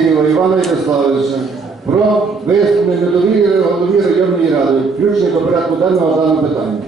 Івана Ярославовича про висновлення недовіри голові районної ради, включення до порядку денного даного питання.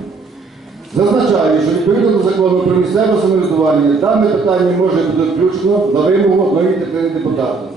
Зазначаю, що відповідно до закону про місцеве самоврядування дане питання може бути включено на вимогу одної третини депутатів.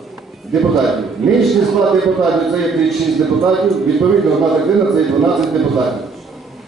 Депутатів. Нинішній склад депутатів це є 36 депутатів, відповідно одна третина це є 12 депутатів.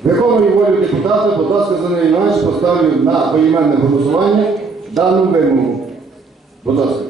Виконую волю депутата, будь ласка, за неї Іванович поставлю на поіменне голосування дану вимогу. Будь ласка.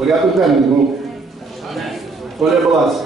Порядок денний, ну. Оля Балас.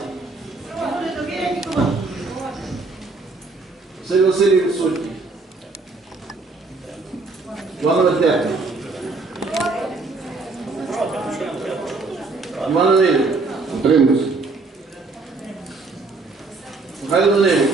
Василь Василій відсутній. Іван Вертепний. Іван Данилів. Утримуюся. Михайло Данилів.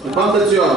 Степан Тацьон.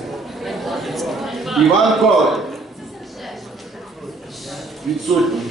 Іван Коваль. Відсутній.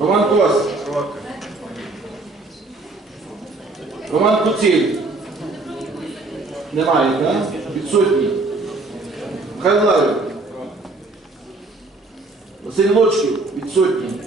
Роман Кос. Роман Куціль. Немає, так? Відсутній. Михайло Лаврик. Василь Лучків. Відсутній.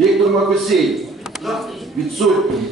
Віктор Макусій. Відсутній.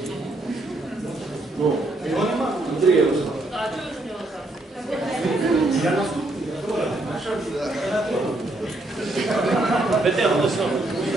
Ну,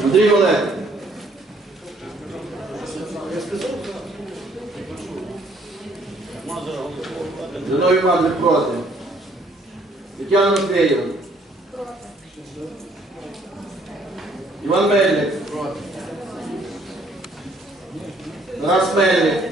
Андрій Олег. Зиновій Іван проти. Тетяна Матвєєва. Іван Мельник. Тарас Мельник.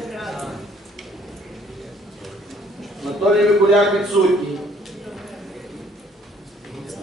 Анатолій Микуляк відсутній.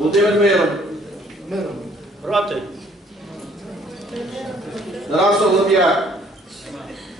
Володимир Мирон. Проти. Тарас Оглоб'як.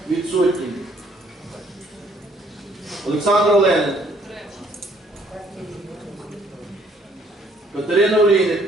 Відсутній. Олександр Оленик. Катерина Олійник.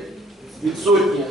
Відсутня.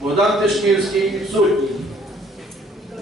Богдан Тишківський відсутній.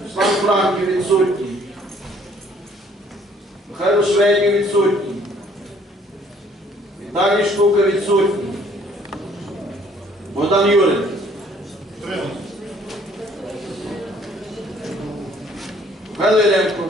Руслан Франків відсутній. Михайло Шведів відсутній. Віталій Штука відсутній. Богдан Юрин. Михайло Єремко.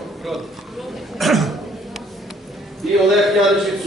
І Олег відсутній.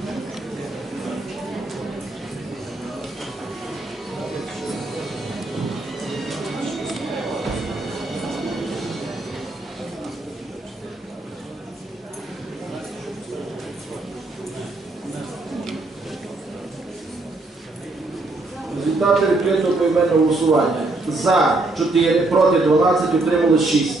Результати відкритого поіменного голосування. За 4, проти 12, утрималось 6.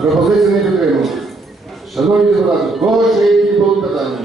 Пропозиції не підтримую. Шановні депутати, кого ще є які будуть питання?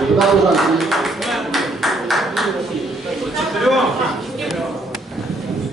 Депутат Ужанський.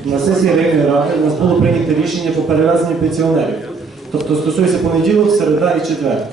На сесії районної ради у нас було прийнято рішення по перевезенню пенсіонерів. Тобто стосується понеділок, середа і четвер.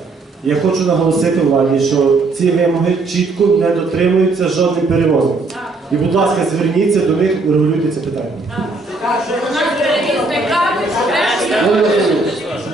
Я хочу наголосити владі, що ці вимоги чітко не дотримуються жодним перевозом. І, будь ласка, зверніться до них і регулюйте це питання.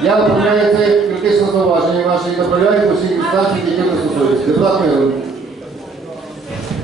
Я оформляю це критичне зауваження ваше і направляю по всіх інстанціях, які не стосуються. Депутат Мирон.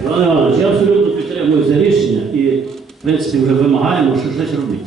Іван Іванович, я абсолютно підтримую це рішення і, в принципі, вже вимагаємо, що щось робити.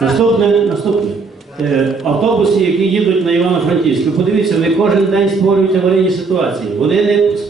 Наступне, наступне. Е, автобуси, які їдуть на Івано-Франківськ, ви подивіться, вони кожен день створюють аварійні ситуації. Вони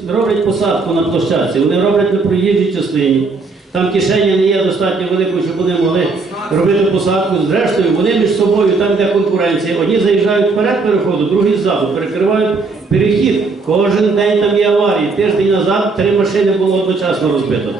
не роблять посадку на площадці, вони роблять на проїжджій частині. Там кишеня не є достатньо великою, щоб вони могли робити посадку. Зрештою, вони між собою, там де конкуренція, одні заїжджають вперед переходу, другі ззаду, перекривають перехід. Кожен день там є аварії. Тиждень назад три машини було одночасно розбито.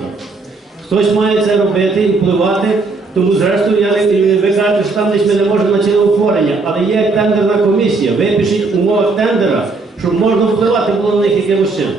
Хтось має це робити впливати. Тому, зрештою, я не ви кажете, що там десь ми не можемо на ціноутворення, але є тендерна комісія. Випишіть в умовах тендера, щоб можна впливати було на них якимось чином.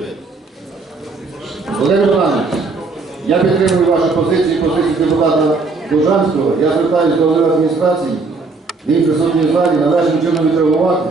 Володимир Іванович, я підтримую вашу позицію, позицію депутата Довжанського. Я звертаюся до голови адміністрації, він присутній в залі, належним чином відреагувати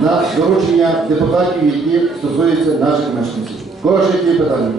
на доручення депутатів, які стосуються наших мешканців. Кого ще які питання?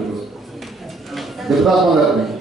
Депутат Малетник.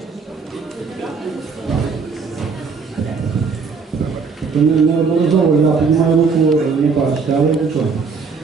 Неодноразово я піднімаю руку, не бачите, але нічого.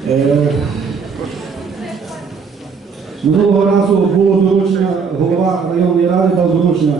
Е, Минулого разу було доручення, голова районної ради дав доручення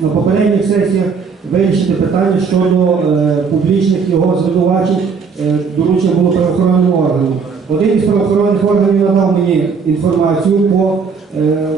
на попередніх сесіях вирішити питання щодо е, публічних його звинувачень. Е, доручення було правоохоронним органам. Один із правоохоронних органів надав мені інформацію по, е,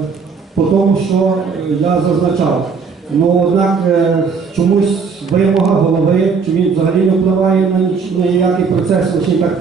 по тому, що я зазначав. Ну, однак е, чомусь вимога голови, чи він взагалі не впливає на, ніякий процес, лише так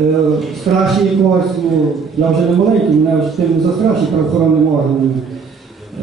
е, страшні якогось, ну, я вже не маленький, мене вже тим не застрашить правоохоронним органам.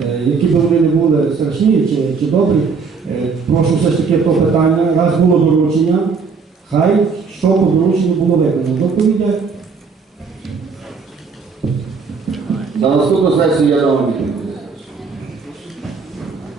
Е, які б вони не були страшні чи, чи добрі, е, прошу все ж таки то питання. Раз було доручення, хай що по дорученню було виконано. Доповідять. На наступну сесію я дам відповідь.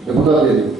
Депутат Іллів.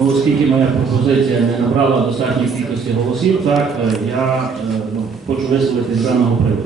Ну, оскільки моя пропозиція не набрала достатньої кількості голосів, так е, я е, ну, хочу висловити з даного приводу.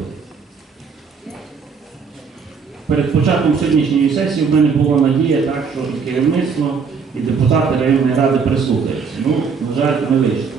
Перед початком сьогоднішньої сесії в мене була надія, так, що керівництво, і депутати районної ради прислухаються. Ну, на жаль, не вийшло.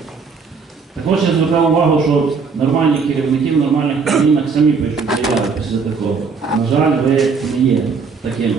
Також я звертав увагу, що нормальні керівники в нормальних країнах самі пишуть заяви після такого. На жаль, ви не є такими.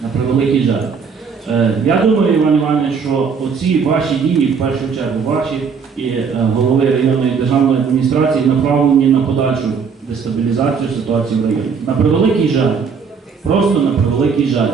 На превеликий жаль. Е, Я думаю, Іван Іванович, що оці ваші дії, в першу чергу, ваші і е, голови районної державної адміністрації направлені на подальшу дестабілізацію ситуації в районі. На превеликий жаль. Просто на превеликий жаль.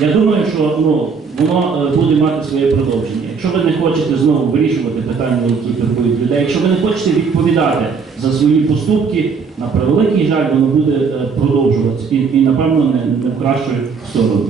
Я думаю, що ну, воно е, буде мати своє продовження. Якщо ви не хочете знову вирішувати питання, які турбують людей, якщо ви не хочете відповідати за свої поступки, на превеликий жаль, воно буде продовжуватися і, і напевно, не, не в кращу сторону.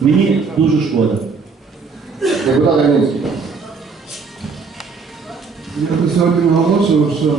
Мені дуже шкода. Депутат Галинський. Я би сьогодні наголошував, що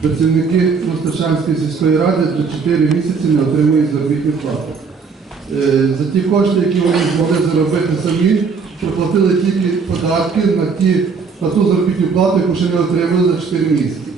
працівники Росташанської сільської ради вже 4 місяці не отримують заробітну плату. Е, За ті кошти, які вони змогли заробити самі, проплатили тільки податки на, ті, на ту заробітну плату, яку ще не отримали за 4 місяці.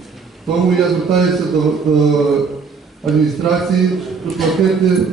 Тому я звертаюся до, до адміністрації проплатити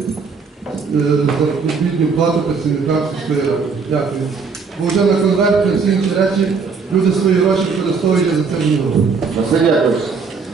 заробітну плату працівникам сільської. Дякую. Бо вже на конверт всі інші речі люди свої гроші використовують за це не. Василь Яковлевич,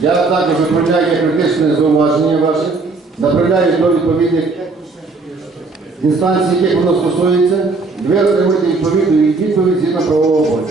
я також направляю критичне зауваження ваше, направляю до відповідних інстанцій, яких воно стосується, ви отримуєте відповідну відповідь згідно правового поля.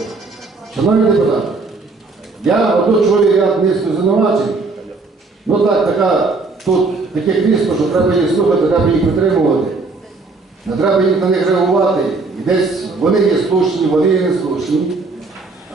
Шановні депутати, я чую ряд низку звинувачень. Ну так, така, тут таке крісло, що треба їх слухати, треба їх підтримувати. Не треба їх на них реагувати. І десь вони є слушні, вони є неслушні.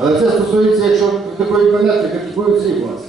Але це стосується, якщо такої мене, критикують всіх вас.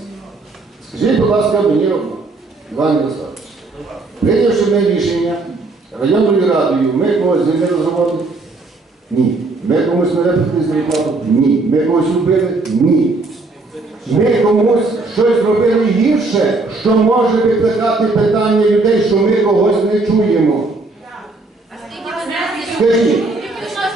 Скажіть, будь ласка, мені одно, Іван Ярославович. Прийнявши ми рішення районною радою, ми когось звільнили з роботи? Ні. Ми комусь не виплатили зарплату? Ні. Ми когось вбили? Ні. Ми комусь щось зробили гірше, що може викликати питання людей, що ми когось не чуємо.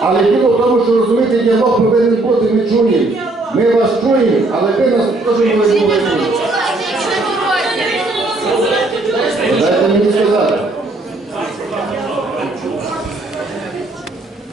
Але діло в тому, що розумієте, діалог повинен бути, ми чуємо. Ми вас чуємо, але ви нас теж повинні були. Дайте мені сказати.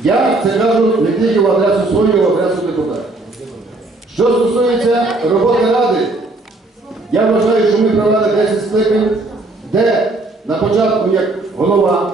Я це кажу не тільки в адресу свою, в адресу депутата. Що стосується роботи ради, я вважаю, що ми провели 10 скликань, де на початку як голова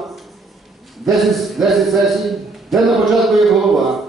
10, 10 сесій, де на початку як голова.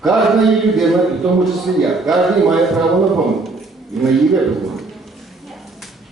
Кожна її людина, в тому числі я, кожен має право на помилку і на її виправлення.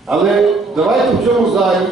Але давайте в цьому залі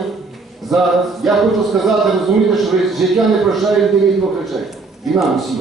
зараз я хочу сказати, розуміти, що життя не прощає двох речей. І нам всім.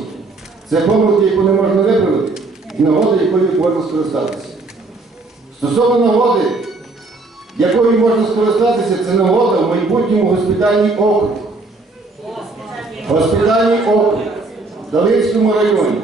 Це помилки, яку не можна виправити, і нагода, якою можна скористатися. Стосовно нагоди, якою можна скористатися, це нагода в майбутньому госпітальній округ. Госпітальний округ в Далинському районі.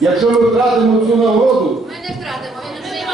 Якщо ми втратимо цю нагоду, Ми не втратимо, він вже є.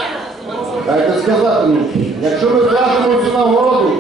дайте сказати, якщо ми втратимо цю нагоду,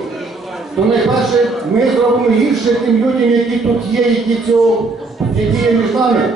то найперше ми зробимо гірше тим людям, які тут є, які цього, які є між нами,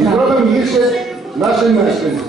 і зробимо гірше нашим мешканцям.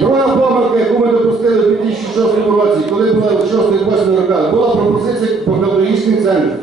Друга помилка, яку ми допустили в 2006 році, коли була в 6-8 роках, була пропозиція про педагогічний центр.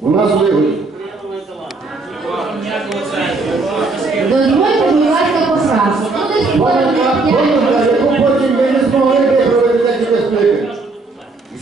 У нас вигодні. Дозвольте, будь ласка, поправку.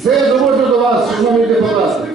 Це я доводжу до вас, шановні депутати,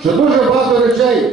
що дуже багато речей.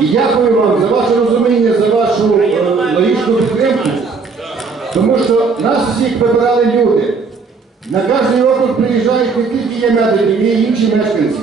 І дякую вам за ваше розуміння, за вашу е, логічну підтримку, тому що всіх вибирали люди. На кожний округ приїжджають не тільки є медики, є інші мешканці.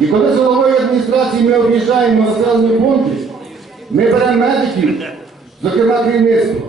І коли з головою адміністрації ми об'їжджаємо населені пункти, ми беремо медиків, зокрема керівництво.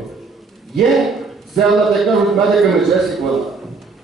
Є села, так кажуть, медиками честь і хвала.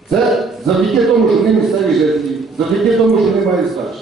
Це завдяки тому, що вони місцеві жителі, завдяки тому, що вони мають стаж.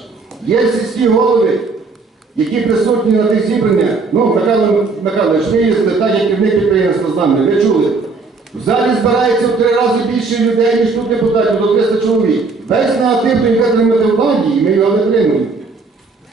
Є сільські голови, які присутні на тих зібраннях. Ну, Михайло Михайлович, ви їздите так, як керівник підприємства з нами, ви чули. В залі збирається в три рази більше людей, ніж тут депутатів, до 300 чоловік. Весь негатив, той витримати в владі, і ми його витримуємо.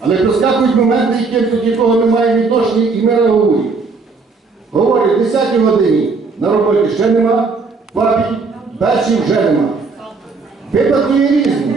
Але проскакують моменти, які, якого ми маємо відношення, і ми реагуємо. Говорять, в 10 годині на роботі ще нема, папі, першій вже нема. Випадки є різні.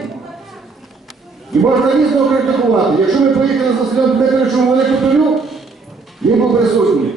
І можна різно критикувати. Якщо ми поїхали за Василем Дмитровичем у Велику Толю, він був присутній.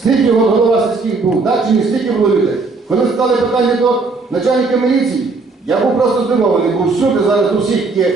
Скільки голова сільських був, так чи не стільки було людей? Коли стали питання до начальника міліції, я був просто здивований, бо всюди зараз у всіх є.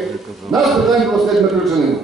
Нас питань про Василя Дмитровича немає.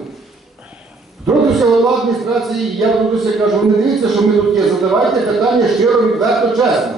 Втрутився голова адміністрації, я втрутився, кажу, не дивіться, що ми тут є, задавайте питання щиро, відверто, чесно.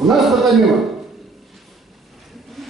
У нас питань немає.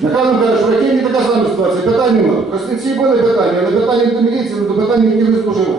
Михайло каже, що в Рахівні така сама ситуація, питань немає. В Костянці були питання, але питання до міліції, до питань, які ви служили.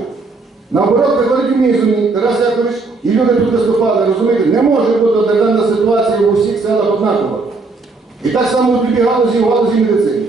Наоборот, приходить у Мізуні, Тарас Якович, і люди тут виступали, розумієте, не може бути одноденна ситуація у всіх селах однакова. І так само у любій галузі, в галузі медицини.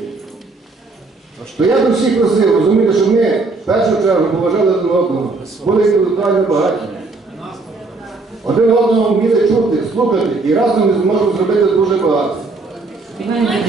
То я би всіх просив, розумієте, що ми в першу чергу поважали один одного, були інтелектуально багаті. Один одного вміли чути, слухати, і разом ми зможемо зробити дуже багато.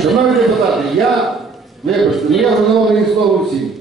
Шановні депутати, я, вибачте, ну я задоволений словом всім.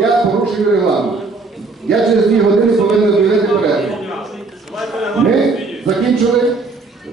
Я порушую регламент. Я через дві години повинен об'явити порядок. Ми закінчили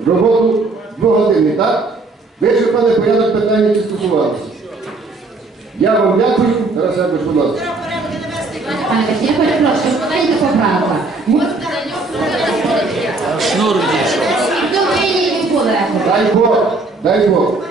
роботу двогодинний, так? Вичерпали порядок питань, які стосувалися. Я вам дякую. Тарас Якович, будь ласка. Я перепрошую, подайте поправка. Шнур. Дай Бог, дай Бог.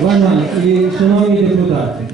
Ваня і шановні депутати,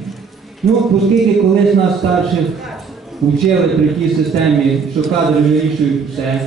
ну, оскільки колись нас старших вчили при тій системі, що кадри вирішують все,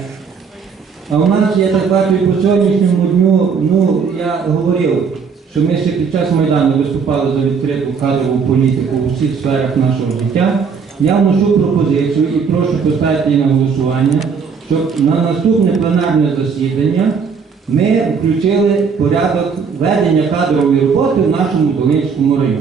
а у нас, я так бачу, і по сьогоднішньому дню, ну, я говорив, що ми ще під час Майдану виступали за відкриту кадрову політику у всіх сферах нашого життя. Я вношу пропозицію і прошу поставити її на голосування, щоб на наступне пленарне засідання ми включили порядок ведення кадрової роботи в нашому Долинському районі.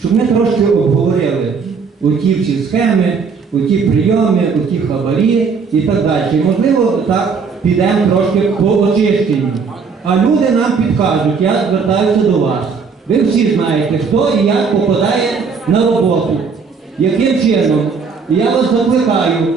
Щоб ми трошки обговорили оті всі схеми, оті прийоми, оті хабарі і так далі. Можливо, так підемо трошки по очищенню. А люди нам підкажуть, я звертаюся до вас. Ви всі знаєте, хто і як попадає на роботу, яким чином. І я вас закликаю,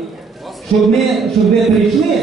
щоб ми, щоб ви прийшли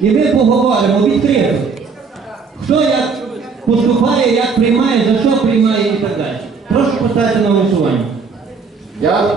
і ми поговоримо відкрито. Хто як поступає, як приймає, за що приймає і так далі. Прошу поставити на голосування. Я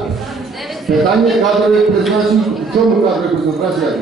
питання кадрових призначень. В чому кадрові концентрація?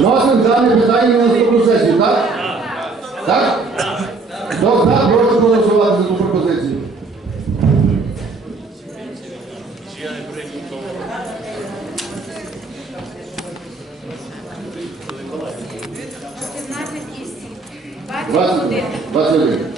Ну, Носимо дані питання на наступну сесію, так? Так? Добре, прошу голосувати за цю пропозицію. Вас, вас, вас,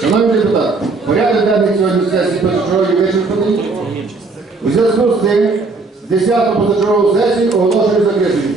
Шановні депутати, порядок денний сьогодні сесії позачергової вичерпаний. У зв'язку з цим 10 позачергову сесію оголошую закритою.